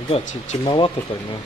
Да, те- темновато так, но...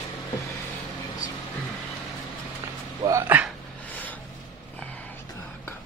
Так.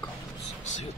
Как свет.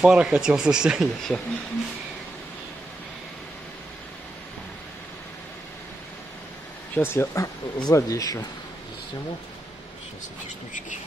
Фара хотел снять сейчас. Сейчас я сзади еще сниму. Сейчас эти штучки.